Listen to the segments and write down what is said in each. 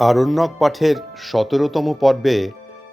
আরণ্যক পাঠের সতেরোতম পর্বে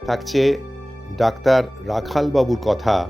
থাকছে ডাক্তার রাখালবাবুর কথা।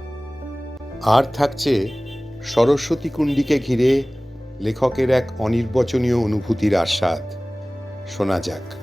আর থাকছে সরস্বতী কুণ্ডিকে ঘিরে লেখকের এক অনির্বচনীয় অনুভূতির আস্বাদ। শোনা যাক।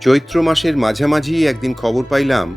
চৈত্র মাসের মাঝামাঝি একদিন খবর পাইলাম,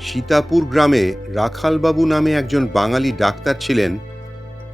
সীতাপুর গ্রামে রাখালবাবু নামে একজন বাঙালি ডাক্তার ছিলেন।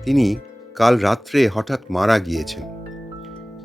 তিনি কাল রাত্রে হঠাৎ মারা গিয়েছেন।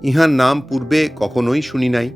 ইহার নাম পূর্বে কখনোই শুনি নাই।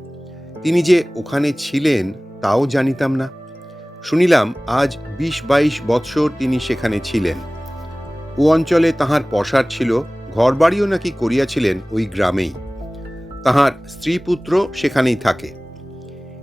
তিনি যে ওখানে ছিলেন, তাও জানিতাম না। শুনিলাম, আজ বিশ বাইশ বৎসর তিনি সেখানে ছিলেন। ও অঞ্চলে তাহার পসার ছিল, ঘরবাড়িও নাকি করিয়াছিলেন ওই গ্রামেই। তাহার স্ত্রীপুত্র সেখানেই থাকে।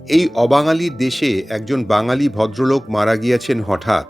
এই অবাঙালির দেশে একজন বাঙালি ভদ্রলোক মারা গিয়াছেন হঠাৎ।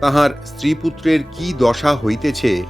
তাহার স্ত্রীপুত্রের কি দশা হইতেছে,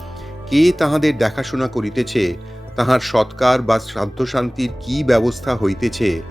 কে তাহাদের দেখাশোনা করিতেছে তাহার সৎকার বা শ্রাদ্ধশান্তির কি ব্যবস্থা হইতেছে,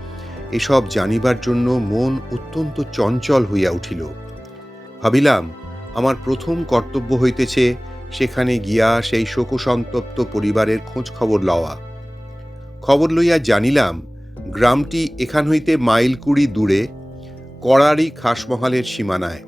এসব জানিবার জন্য মন অত্যন্ত চঞ্চল হইয়া উঠিল। ভাবিলাম, আমার প্রথম কর্তব্য হইতেছে সেখানে গিয়া সেই শোকসন্তপ্ত পরিবারের খোঁজ খবর লওয়া। খবর লইয়া জানিলাম, গ্রামটি এখান হইতে মাইল কুড়ি দূরে কড়ারি খাসমহালের সীমানায়।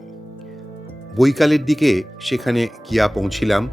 বৈকালের দিকে সেখানে গিয়া পৌঁছিলাম।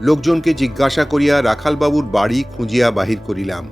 লোকজনকে জিজ্ঞাসা করিয়া রাখালবাবুর বাড়ি খুঁজিয়া বাহির করিলাম।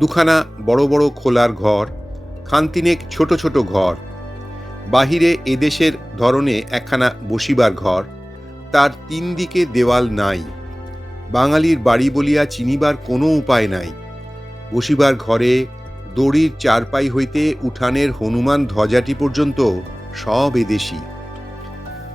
দুখানা বড় বড় খোলার ঘর, খান্তিনেক ছোট ছোট ঘর। বাহিরে এদেশের ধরনে একখানা বসিবার ঘর, তার তিন দিকে দেওয়াল নাই। বাঙালির বাড়ি বলিয়া চিনিবার কোনো উপায় নাই। বসিবার ঘরে দড়ির চারপাই হইতে উঠানের হনুমান ধ্বজাটি পর্যন্ত সব এদেশি।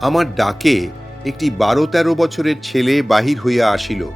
আমার ডাকে একটি বারো তেরো বছরের ছেলে বাহির হইয়া আসিল।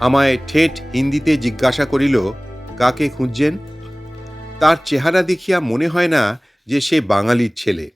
আমায় ঠেট হিন্দিতে জিজ্ঞাসা করিল, কাকে খুঁজছেন? তার চেহারা দেখিয়া মনে হয় না যে সে বাঙালির ছেলে।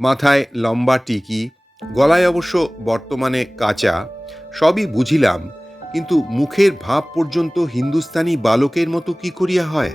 মাথায় লম্বা টিকি, গলায় অবশ্য বর্তমানে কাঁচা, সবই বুঝিলাম, কিন্তু মুখের ভাব পর্যন্ত হিন্দুস্তানি বালকের মতো কি করিয়া হয়?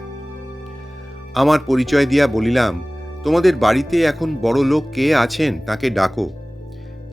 আমার পরিচয় দিয়া বলিলাম, তোমাদের বাড়িতে এখন বড় লোক কে আছেন? তাকে ডাকো।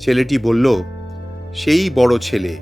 ছেলেটি বলল, সেই বড় ছেলে।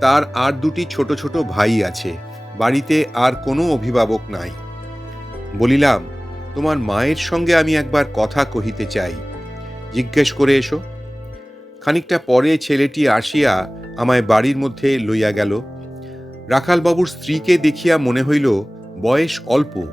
তার আর দুটি ছোট ছোট ভাই আছে, বাড়িতে আর কোনো অভিভাবক নাই। বলিলাম, তোমার মায়ের সঙ্গে আমি একবার কথা কহিতে চাই। জিজ্ঞেস করে এসো। খানিকটা পরে ছেলেটি আসিয়া আমায় বাড়ির মধ্যে লইয়া গেল। রাখালবাবুর স্ত্রীকে দেখিয়া মনে হইল, বয়স অল্প,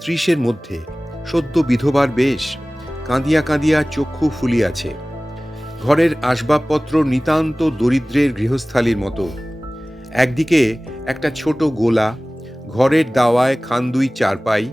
ত্রিশের মধ্যে। সদ্য বিধবার বেশ, কাঁদিয়া কাঁদিয়া চক্ষু ফুলিয়াছে। ঘরের আসবাবপত্র নিতান্ত দরিদ্রের গৃহস্থালির মতো। একদিকে একটা ছোট গোলা, ঘরের দাওয়ায় খান্দুই চারপাই,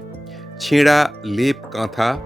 ছেঁড়া লেপ কাঁথা,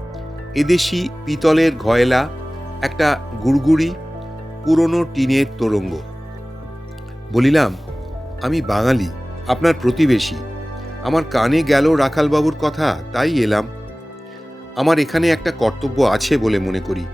এদেশি পিতলের ঘয়লা, একটা গুড়গুড়ি, পুরনো টিনের তোরঙ্গ। বলিলাম, আমি বাঙালি, আপনার প্রতিবেশী। আমার কানে গেল রাখালবাবুর কথা, তাই এলাম। আমার এখানে একটা কর্তব্য আছে বলে মনে করি।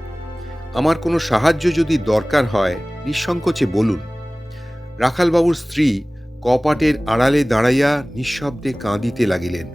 আমার কোনো সাহায্য যদি দরকার হয়, নিঃসংকোচে বলুন। রাখালবাবুর স্ত্রী কপাটের আড়ালে দাঁড়াইয়া নিঃশব্দে কাঁদিতে লাগিলেন।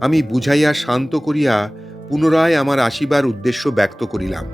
আমি বুঝাইয়া শান্ত করিয়া পুনরায় আমার আসিবার উদ্দেশ্য ব্যক্ত করিলাম।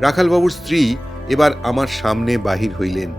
রাখালবাবুর স্ত্রী এবার আমার সামনে বাহির হইলেন।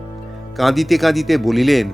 কাঁদিতে কাঁদিতে বলিলেন,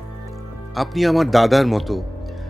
আপনি আমার দাদার মতো।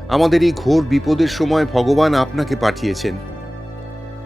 আমাদের এই ঘোর বিপদের সময় ভগবান আপনাকে পাঠিয়েছেন।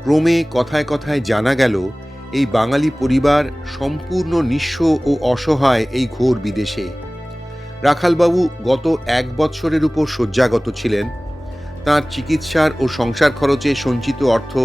ক্রমে কথায় কথায় জানা গেল এই বাঙালি পরিবার সম্পূর্ণ নিঃস্ব ও অসহায় এই ঘোর বিদেশে। রাখালবাবু গত এক বৎসরের উপর শয্যাগত ছিলেন। তার চিকিৎসার ও সংসার খরচে সঞ্চিত অর্থ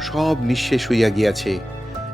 সব নিঃশেষ হইয়া গিয়াছে।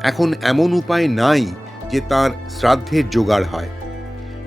এখন এমন উপায় নাই যে তার শ্রাদ্ধের জোগাড় হয়।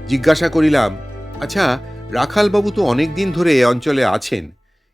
জিজ্ঞাসা করিলাম আচ্ছা রাখালবাবু তো অনেক দিন ধরে এ অঞ্চলে আছেন,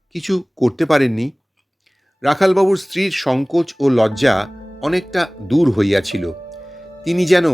কিছু করতে পারেননি? রাখালবাবুর স্ত্রীর সংকোচ ও লজ্জা অনেকটা দূর হইয়াছিল। তিনি যেন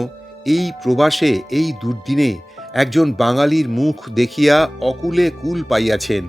এই প্রবাসে, এই দুর্দিনে একজন বাঙালির মুখ দেখিয়া অকুলে কুল পাইয়াছেন,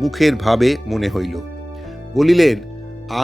মুখের ভাবে মনে হইল। বলিলেন,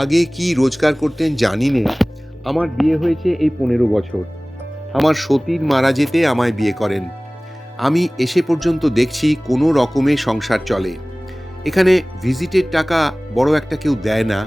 আগে কি রোজগার করতেন জানি নে আমার বিয়ে হয়েছে এই পনেরো বছর। আমার সতীর মারা যেতে আমায় বিয়ে করেন। আমি এসে পর্যন্ত দেখছি কোনো রকমে সংসার চলে। এখানে ভিজিটের টাকা বড় একটা কেউ দেয় না,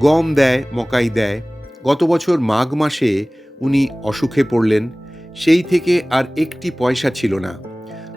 গম দেয়, মকাই দেয় গত বছর মাঘ মাসে উনি অসুখে পড়লেন, সেই থেকে আর একটি পয়সা ছিল না।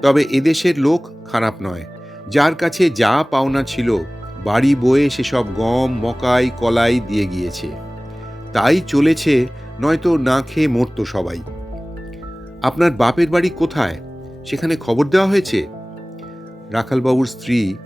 তবে এদেশের লোক খারাপ নয়। যার কাছে যা পাওনা ছিল, বাড়ি বয়ে সেসব গম, মকাই, কলাই দিয়ে গিয়েছে। তাই চলেছে, নয়তো না খেয়ে মরত সবাই। আপনার বাপের বাড়ি কোথায়? সেখানে খবর দেওয়া হয়েছে? রাখালবাবুর স্ত্রী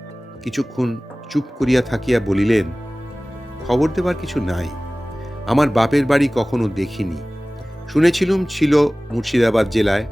কিছুক্ষণ চুপ করিয়া থাকিয়া বলিলেন, খবর দেবার কিছু নাই। আমার বাপের বাড়ি কখনো দেখিনি। শুনেছিলুম ছিল মুর্শিদাবাদ জেলায়।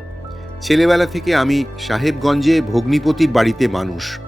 ছেলেবেলা থেকে আমি সাহেবগঞ্জে ভগ্নিপতির বাড়িতে মানুষ।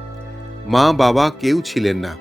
মা, বাবা কেউ ছিলেন না।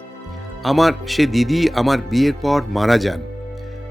আমার সে দিদি আমার বিয়ের পর মারা যান।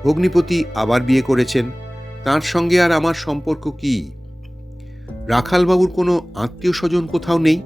ভগ্নিপতি আবার বিয়ে করেছেন। তার সঙ্গে আর আমার সম্পর্ক কি? রাখালবাবুর কোনো আত্মীয় স্বজন কোথাও নেই?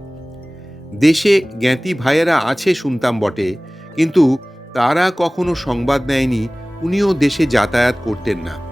দেশে জ্ঞাতি ভাইয়েরা আছে শুনতাম বটে, কিন্তু তারা কখনো সংবাদ নেয়নি উনিও দেশে যাতায়াত করতেন না।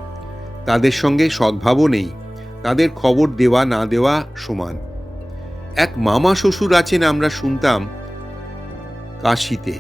তাদের সঙ্গে সদ্ভাবও নেই। তাদের খবর দেওয়া না দেওয়া সমান। এক মামা শ্বশুর আছেন আমরা শুনতাম কাশিতে।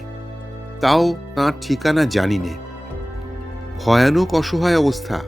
তাও তাঁর ঠিকানা জানি নে। ভয়ানক অসহায় অবস্থা।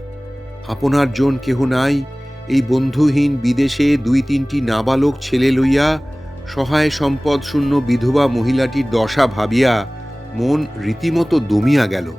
আপনার জন কেহ নাই। এই বন্ধুহীন বিদেশে দুই তিনটি নাবালক ছেলে লইয়া সহায় সম্পদ শূন্য বিধবা মহিলাটির দশা ভাবিয়া মন রীতিমতো দমিয়া গেল।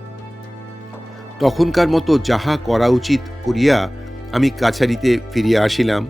তখনকার মতো যাহা করা উচিত করিয়া আমি কাছারিতে ফিরিয়া আসিলাম।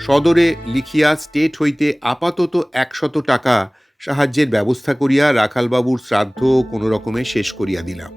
সদরে লিখিয়া স্টেট হইতে আপাতত একশত টাকা সাহায্যের ব্যবস্থা করিয়া রাখালবাবুর শ্রাদ্ধ কোনো রকমে শেষ করিয়া দিলাম।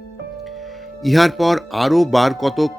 ইহার পর আরও বার কতক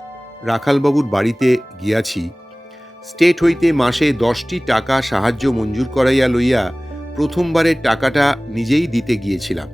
রাখালবাবুর বাড়িতে গিয়াছি। স্টেট হইতে মাসে দশটি টাকা সাহায্য মঞ্জুর করাইয়া লইয়া প্রথমবারের টাকাটা নিজেই দিতে গিয়েছিলাম।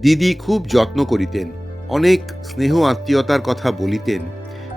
দিদি খুব যত্ন করিতেন। অনেক স্নেহ আত্মীয়তার কথা বলিতেন,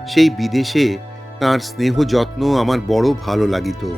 সেই বিদেশে তার স্নেহ যত্ন আমার বড় ভালো লাগিত।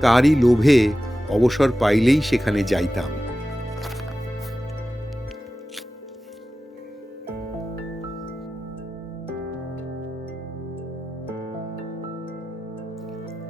তারই লোভে অবসর পাইলেই সেখানে যাইতাম।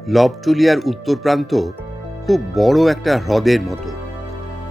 লবটুলিয়ার উত্তর প্রান্ত খুব বড় একটা হ্রদের মতো।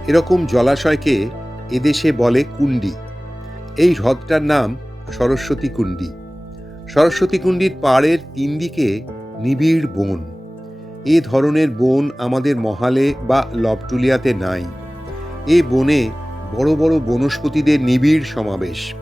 এরকম জলাশয়কে এদেশে বলে কুণ্ডি। এই হ্রদটার নাম সরস্বতী কুণ্ডি। সরস্বতী কুণ্ডির পাড়ের তিন দিকে নিবিড় বন। এ ধরনের বন আমাদের মহালে বা লবটুলিয়াতে নাই। এ বনে বড় বড় বনস্পতিদের নিবিড় সমাবেশ।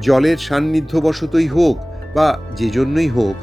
জলের সান্নিধ্যবশতই হোক বা যে জন্যই হোক,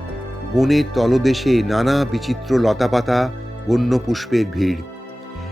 বনের তলদেশে নানা বিচিত্র লতাপাতা বন্য পুষ্পের ভিড়।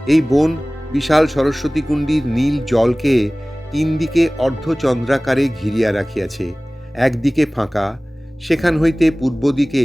এই বন বিশাল সরস্বতী কুণ্ডির নীল জলকে তিন দিকে অর্ধচন্দ্রাকারে ঘিরিয়া রাখিয়াছে, একদিকে ফাঁকা, সেখান হইতে পূর্ব দিকে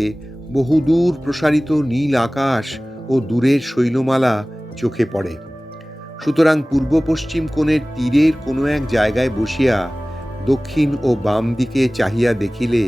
বহুদূর প্রসারিত নীল আকাশ ও দূরের শৈলমালা চোখে পড়ে। সুতরাং পূর্ব পশ্চিম কোণের তীরের কোনো এক জায়গায় বসিয়া দক্ষিণ ও বাম দিকে চাহিয়া দেখিলে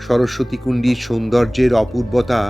সরস্বতী কুণ্ডির সৌন্দর্যের অপূর্বতা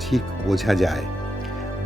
ঠিক বোঝা যায়।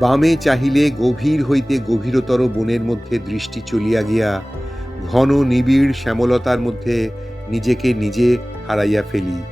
বামে চাহিলে গভীর হইতে গভীরতর বনের মধ্যে দৃষ্টি চলিয়া গিয়া ঘন নিবিড় শ্যামলতার মধ্যে নিজেকে নিজে হারাইয়া ফেলি।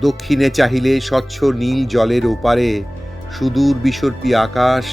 দক্ষিণে চাহিলে স্বচ্ছ নীল জলের ওপারে সুদূর বিসর্পী আকাশ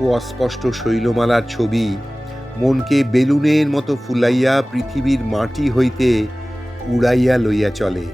ও অস্পষ্ট শৈলমালার ছবি। মনকে বেলুনের মতো ফুলাইয়া পৃথিবীর মাটি হইতে উড়াইয়া লইয়া চলে।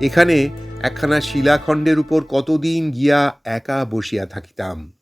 এখানে একখানা শিলাখণ্ডের উপর কতদিন গিয়া একা বসিয়া থাকিতাম।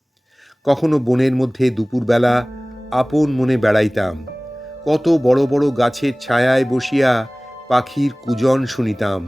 কখনো বনের মধ্যে দুপুরবেলা আপন মনে বেড়াইতাম। কত বড় বড় গাছের ছায়ায় বসিয়া পাখির কুজন শুনিতাম।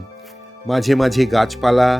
মাঝে মাঝে গাছপালা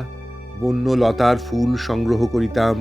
বন্য লতার ফুল সংগ্রহ করিতাম।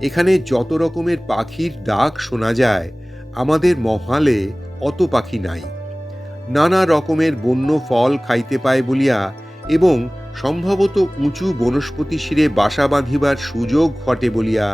এখানে যত রকমের পাখির ডাক শোনা যায়, আমাদের মহালে অত পাখি নাই। নানা রকমের বন্য ফল খাইতে পায় বলিয়া এবং সম্ভবত উঁচু বনস্পতি শিরে বাসা বাঁধিবার সুযোগ ঘটে বলিয়া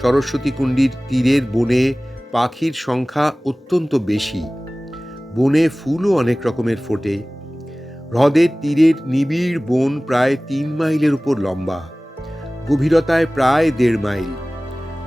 সরস্বতী কুণ্ডির তীরের বনে পাখির সংখ্যা অত্যন্ত বেশি। বনে ফুলও অনেক রকমের ফোটে। হ্রদের তীরের নিবিড় বন প্রায় তিন মাইলের উপর লম্বা। গভীরতায় প্রায় দেড় মাইল।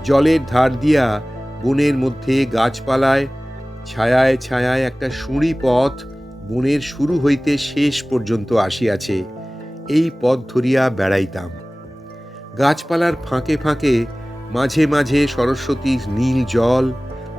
জলের ধার দিয়া বনের মধ্যে গাছপালায় ছায়ায় ছায়ায় একটা সুঁড়ি পথ বনের শুরু হইতে শেষ পর্যন্ত আসিয়াছে। এই পথ ধরিয়া বেড়াইতাম। গাছপালার ফাঁকে ফাঁকে মাঝে মাঝে সরস্বতীর নীল জল,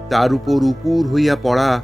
তার উপর উপুর হইয়া পড়া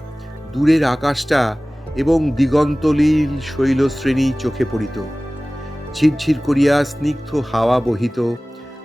দূরের আকাশটা এবং দিগন্তলীল শৈলশ্রেণী চোখে পড়িত। ঝিরঝির করিয়া স্নিগ্ধ হাওয়া বহিত,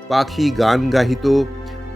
পাখি গান গাহিত,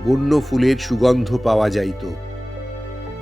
বন্য ফুলের সুগন্ধ পাওয়া যাইত।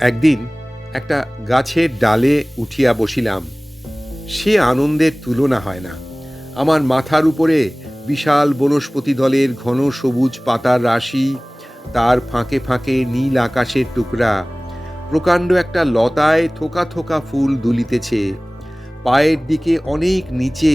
একদিন একটা গাছের ডালে উঠিয়া বসিলাম। সে আনন্দের তুলনা হয় না। আমার মাথার উপরে বিশাল বনস্পতি দলের ঘন সবুজ পাতার রাশি, তার ফাঁকে ফাঁকে নীল আকাশের টুকরা প্রকাণ্ড একটা লতায় থোকা থোকা ফুল দুলিতেছে। পায়ের দিকে অনেক নিচে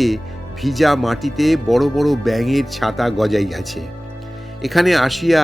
ভিজা মাটিতে বড় বড় ব্যাঙের ছাতা গজাইয়াছে। এখানে আসিয়া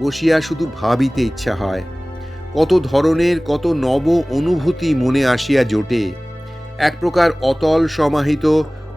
বসিয়া শুধু ভাবিতে ইচ্ছা হয়। কত ধরনের, কত নব অনুভূতি মনে আসিয়া জোটে। এক প্রকার অতল সমাহিত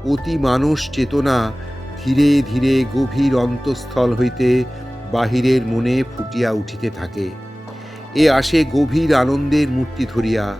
অতি মানুষ চেতনা ধীরে ধীরে গভীর অন্তঃস্থল হইতে বাহিরের মনে ফুটিয়া উঠিতে থাকে। এ আসে গভীর আনন্দের মূর্তি ধরিয়া।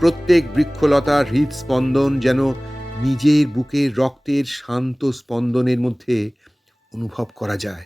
প্রত্যেক বৃক্ষলতার হৃদস্পন্দন যেন নিজের বুকের রক্তের শান্ত স্পন্দনের মধ্যে অনুভব করা যায়।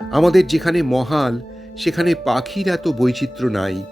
আমাদের যেখানে মহাল, সেখানে পাখির এত বৈচিত্র্য নাই।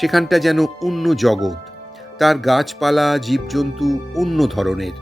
সেখানটা যেন অন্য জগৎ, তার গাছপালা, জীবজন্তু অন্য ধরনের।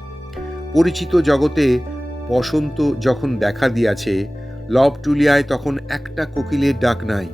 পরিচিত জগতে বসন্ত যখন দেখা দিয়াছে, লবটুলিয়ায় তখন একটা কোকিলের ডাক নাই।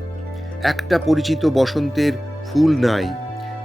একটা পরিচিত বসন্তের ফুল নাই।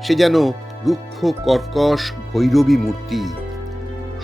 সে যেন রুক্ষ, কর্কশ, ভৈরবী মূর্তি।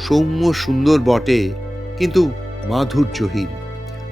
সৌম্য সুন্দর বটে, কিন্তু মাধুর্যহীন।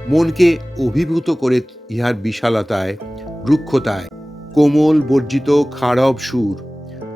মনকে অভিভূত করে ইহার বিশালতায়, রুক্ষতায়, কোমল বর্জিত খাড়ব সুর।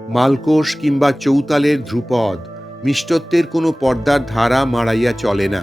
মালকোষ কিংবা চৌতালের ধ্রুপদ, মিষ্টত্বের কোনো পর্দার ধারা মাড়াইয়া চলে না।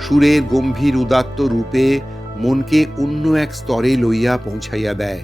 সুরের গম্ভীর উদাত্ত রূপে মনকে অন্য এক স্তরে লইয়া পৌঁছাইয়া দেয়।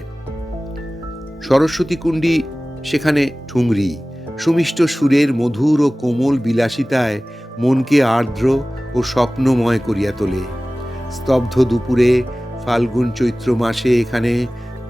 সরস্বতী কুণ্ডী সেখানে ঠুংরি, সুমিষ্ট সুরের মধুর ও কোমল বিলাসিতায় মনকে আর্দ্র ও স্বপ্নময় করিয়া তোলে। স্তব্ধ দুপুরে ফাল্গুন চৈত্র মাসে এখানে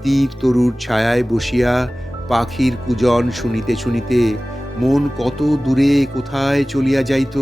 তীর তরুর ছায়ায় বসিয়া পাখির কুজন শুনিতে শুনিতে মন কত দূরে কোথায় চলিয়া যাইত?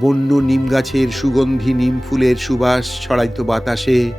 বন্য নিম গাছের সুগন্ধি নিম ফুলের সুবাস ছড়াইত বাতাসে,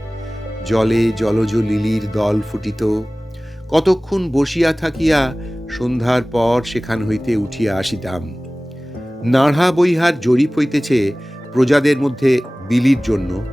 জলে জলজ লিলির দল ফুটিত। কতক্ষণ বসিয়া থাকিয়া সন্ধ্যার পর সেখান হইতে উঠিয়া আসিতাম। নাড়হা বইহার জরিপ হইতেছে প্রজাদের মধ্যে বিলির জন্য।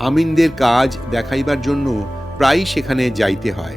আমিনদের কাজ দেখাইবার জন্য প্রায়ই সেখানে যাইতে হয়।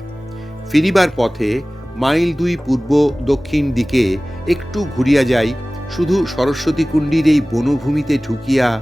ফিরিবার পথে মাইল দুই পূর্ব দক্ষিণ দিকে একটু ঘুরিয়া যাই শুধু সরস্বতী কুণ্ডীর এই বনভূমিতে ঢুকিয়া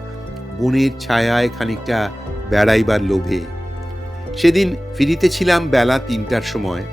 বনের ছায়ায় খানিকটা বেড়াইবার লোভে। সেদিন ফিরিতেছিলাম বেলা তিনটার সময়।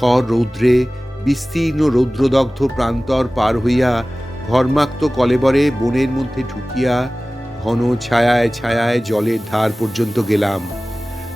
খর রৌদ্রে বিস্তীর্ণ রৌদ্রদগ্ধ প্রান্তর পার হইয়া ঘর্মাক্ত কলেবরে বনের মধ্যে ঢুকিয়া ঘন ছায়ায় ছায়ায় জলের ধার পর্যন্ত গেলাম।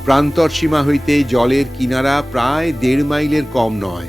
প্রান্তর সীমা হইতে জলের কিনারা প্রায় দেড় মাইলের কম নয়।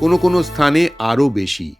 কোনো কোনো স্থানে আরও বেশি।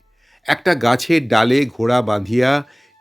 একটা গাছের ডালে ঘোড়া বাঁধিয়া,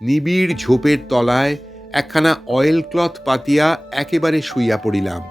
নিবিড় ঝোপের তলায় একখানা অয়েল ক্লথ পাতিয়া একেবারে শুইয়া পড়িলাম।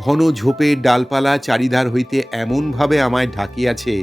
ঘন ঝোপের ডালপালা চারিধার হইতে এমনভাবে আমায় ঢাকিয়াছে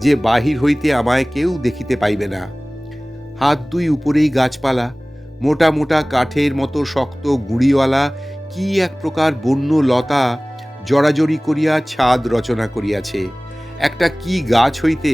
যে বাহির হইতে আমায় কেউ দেখিতে পাইবে না। হাত দুই উপরেই গাছপালা, মোটা মোটা কাঠের মতো শক্ত গুড়িওয়ালা, কি এক প্রকার বন্য লতা জড়াজড়ি করিয়া ছাদ রচনা করিয়াছে। একটা কি গাছ হইতে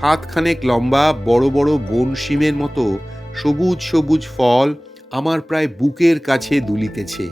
হাতখানেক লম্বা, বড় বড় বন শিমের মতো সবুজ সবুজ ফল আমার প্রায় বুকের কাছে দুলিতেছে।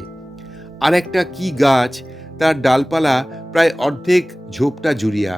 আর একটা কি গাছ, তার ডালপালা প্রায় অর্ধেক ঝোপটা জুড়িয়া,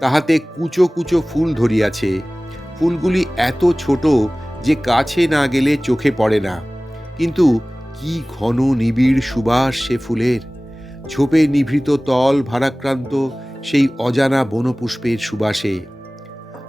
তাহাতে কুচো কুচো ফুল ধরিয়াছে। ফুলগুলি এত ছোট যে কাছে না গেলে চোখে পড়ে না। কিন্তু কি ঘন নিবিড় সুবাস সে ফুলের। ঝোপে নিভৃত তল ভারাক্রান্ত সেই অজানা বনপুষ্পের সুবাসে।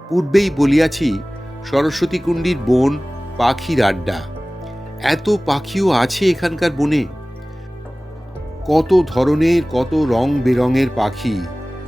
পূর্বেই বলিয়াছি, সরস্বতী কুণ্ডীর বন, পাখির আড্ডা। এত পাখিও আছে এখানকার বনে। কত ধরনের, কত রং বেরঙের পাখি।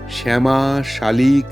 শ্যামা, শালিক,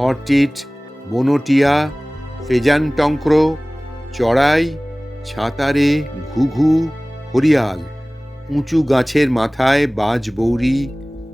হর্টিট, বনটিয়া ফেজান ফেজানটঙ্ক্র চড়াই, ছাতারে, ঘুঘু, হরিয়াল। উঁচু গাছের মাথায় বাজ বৌরি,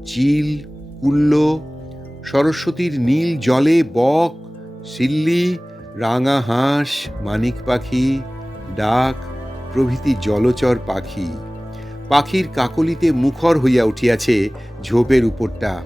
চিল, কুল্ল। সরস্বতীর নীল জলে বক সিল্লি, রাঙা হাঁস, মানিক পাখি, ডাক, প্রভৃতি জলচর পাখি। পাখির কাকলিতে মুখর হইয়া উঠিয়াছে ঝোপের উপরটা।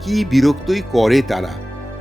কি বিরক্তই করে তারা।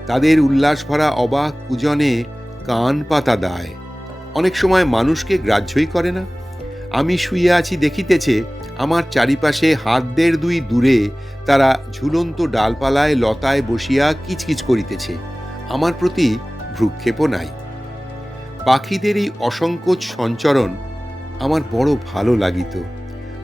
তাদের উল্লাস ভরা অবাক কুজনে কান পাতা দায়। অনেক সময় মানুষকে গ্রাহ্যই করে না। আমি শুইয়া আছি দেখিতেছে, আমার চারিপাশে হাত দেড় দুই দূরে তারা ঝুলন্ত ডালপালায় লতায় বসিয়া কিচকিচ করিতেছে। আমার প্রতি ভ্রুক্ষেপও নাই। পাখিদের এই অসংকোচ সঞ্চরণ আমার বড় ভালো লাগিত।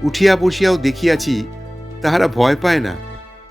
উঠিয়া বসিয়াও দেখিয়াছি, তাহারা ভয় পায় না।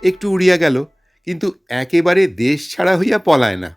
একটু উড়িয়া গেল, কিন্তু একেবারে দেশ ছাড়া হইয়া পলায় না।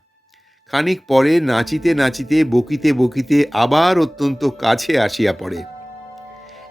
খানিক পরে নাচিতে নাচিতে, বকিতে বকিতে আবার অত্যন্ত কাছে আসিয়া পড়ে।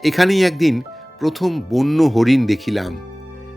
এখানেই একদিন প্রথম বন্য হরিণ দেখিলাম।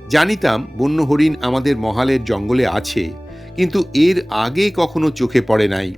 জানিতাম, বন্য হরিণ আমাদের মহালের জঙ্গলে আছে। কিন্তু এর আগে কখনো চোখে পড়ে নাই।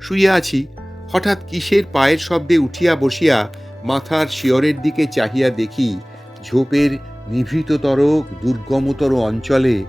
শুইয়া আছি, হঠাৎ কিসের পায়ের শব্দে উঠিয়া বসিয়া মাথার শিয়রের দিকে চাহিয়া দেখি ঝোপের নিভৃততর, দুর্গমতর অঞ্চলে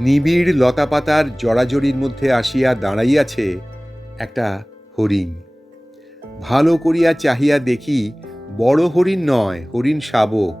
নিবিড় লতাপাতার জড়াজড়ির মধ্যে আসিয়া দাঁড়াইয়াছে একটা হরিণ। ভালো করিয়া চাহিয়া দেখি বড় হরিণ নয়, হরিণ শাবক।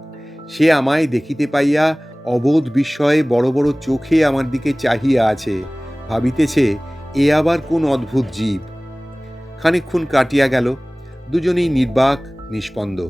সে আমায় দেখিতে পাইয়া অবোধ বিস্ময়ে বড় বড় চোখে আমার দিকে চাহিয়া আছে। ভাবিতেছে, এ আবার কোন অদ্ভুত জীব? খানিকক্ষণ কাটিয়া গেল, দুজনেই নির্বাক, নিষ্পন্দ।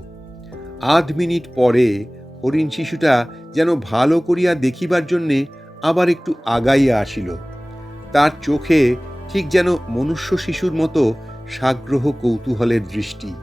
আধ মিনিট পরে হরিণ শিশুটা যেন ভালো করিয়া দেখিবার জন্যে আবার একটু আগাইয়া আসিল। তার চোখে ঠিক যেন মনুষ্য শিশুর মতো সাগ্রহ কৌতূহলের দৃষ্টি।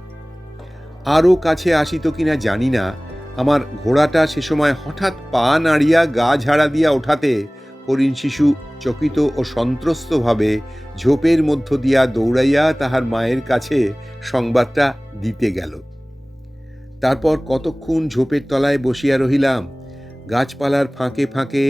আরও কাছে আসিত কিনা জানি না, আমার ঘোড়াটা সে সময় হঠাৎ পা নাড়িয়া গা ঝাড়া দিয়া ওঠাতে হরিণ শিশু চকিত ও সন্ত্রস্তভাবে ঝোপের মধ্য দিয়া দৌড়াইয়া তাহার মায়ের কাছে সংবাদটা দিতে গেল। তারপর কতক্ষণ ঝোপের তলায় বসিয়া রহিলাম, গাছপালার ফাঁকে ফাঁকে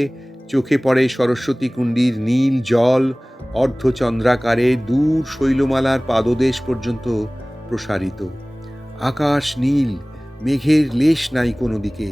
চোখে পড়ে সরস্বতী কুণ্ডির নীল জল, অর্ধচন্দ্রাকারে দূর শৈলমালার পাদদেশ পর্যন্ত প্রসারিত। আকাশ নীল, মেঘের লেশ নাই কোনো দিকে।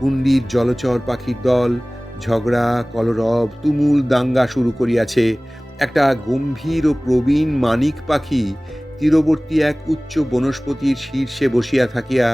কুণ্ডির জলচর পাখির দল ঝগড়া, কলরব, তুমুল দাঙ্গা শুরু করিয়াছে। একটা গম্ভীর ও প্রবীণ মানিক পাখি তীরবর্তী এক উচ্চ বনস্পতির শীর্ষে বসিয়া থাকিয়া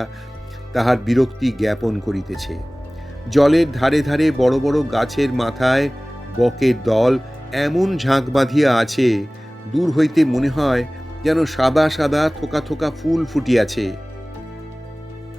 তাহার বিরক্তি জ্ঞাপন করিতেছে। জলের ধারে ধারে বড় বড় গাছের মাথায় বকের দল এমন ঝাঁক বাঁধিয়া আছে, দূর হইতে মনে হয় যেন সাদা সাদা থোকা থোকা ফুল ফুটিয়াছে।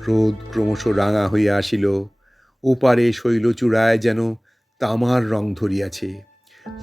রোদ ক্রমশ রাঙা হইয়া আসিল। ওপারে শৈলচূড়ায় যেন তামার রং ধরিয়াছে।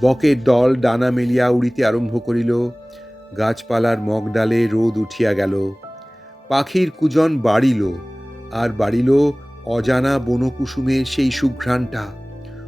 বকের দল ডানা মেলিয়া উড়িতে আরম্ভ করিল। গাছপালার মগডালে রোদ উঠিয়া গেল। পাখির কুজন বাড়িল আর বাড়িল অজানা বনকুসুমের সেই সুঘ্রাণটা।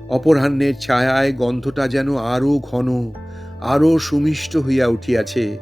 অপরাহ্নের ছায়ায় গন্ধটা যেন আরও ঘন আরও সুমিষ্ট হইয়া উঠিয়াছে।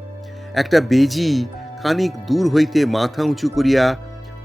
একটা বেজি খানিক দূর হইতে মাথা উঁচু করিয়া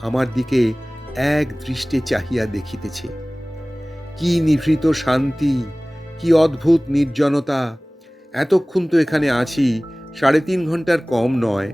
আমার দিকে এক দৃষ্টে চাহিয়া দেখিতেছে। কি নিভৃত শান্তি, কি অদ্ভুত নির্জনতা। এতক্ষণ তো এখানে আছি, সাড়ে তিন ঘণ্টার কম নয়।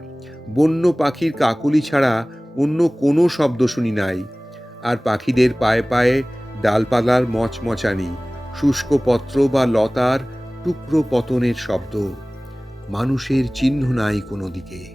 বন্য পাখির কাকলি ছাড়া অন্য কোনো শব্দ শুনি নাই। আর পাখিদের পায়ে পায়ে ডালপালার মচমচানি, শুষ্ক পত্র বা লতার টুকরো পতনের শব্দ। মানুষের চিহ্ন নাই কোনো দিকে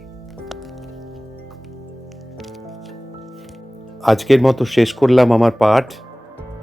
আজকের মতো শেষ করলাম আমার পাঠ।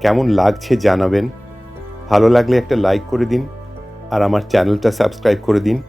কেমন লাগছে জানাবেন। ভালো লাগলে একটা লাইক করে দিন আর আমার চ্যানেলটা সাবস্ক্রাইব করে দিন।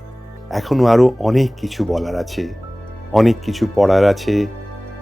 এখনও আরও অনেক কিছু বলার আছে। অনেক কিছু পড়ার আছে।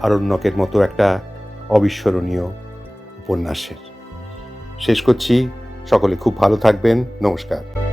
আরণ্যকের মতো একটা অবিস্মরণীয় উপন্যাসের। শেষ করছি। সকলে খুব ভালো থাকবেন। নমস্কার।